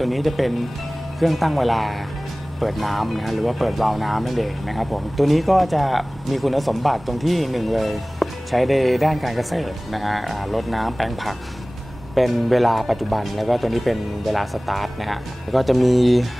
ตัวนี้จะเป็นเครื่องตั้งเวลาเปิดน้ำนะฮะหรือว่าเปิดวาล์วน้ำนั่นเองนะครับผมตัวนี้ก็จะมีคุณสมบัติตรงที่หนึ่งเลย ใช้ในด้านการเกษตรนะฮะลดน้ำแปลงผัก เป็นเวลาปัจจุบัน แล้วก็ตัวนี้เป็นเวลาสตาร์ทนะฮะแล้วก็จะมี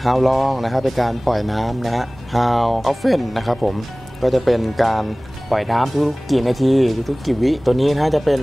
how long นะครับเป็นการปล่อยน้ำนะฮะ how often นะครับผมก็จะเป็นการปล่อยน้ำทุกกี่นาทีทุกกี่วิ ตัวนี้นะฮะจะเป็น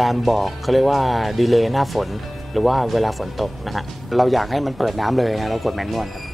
การบอกเขาเรียกว่าดีเลย์หน้าฝน หรือว่าเวลาฝนตกนะฮะเราอยากให้มันเปิดน้ำเลยนะเรากดแมนนวลครับ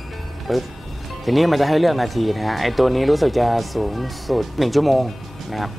ปึ๊บทีนี้มันจะให้เลือกนาทีนะฮะไอตัวนี้รู้สึกจะสูงสุด 1 ชั่วโมงนะครับ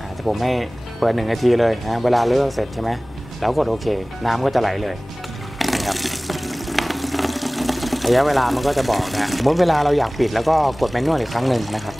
อาแต่ผมให้เปิด 1 นาทีเลยนะเวลาเลือกเสร็จใช่ไหมแล้วกดโอเค น้ำก็จะไหลเลยนะครับระยะเวลามันก็จะบอกนะฮะสมมติเวลาเราอยากปิดแล้วก็กดแมนนวลอีกครั้งหนึ่งนะครับ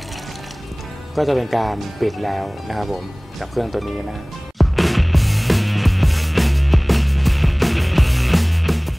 ก็จะเป็นการปิดแล้วนะครับผมกับเครื่องตัวนี้นะ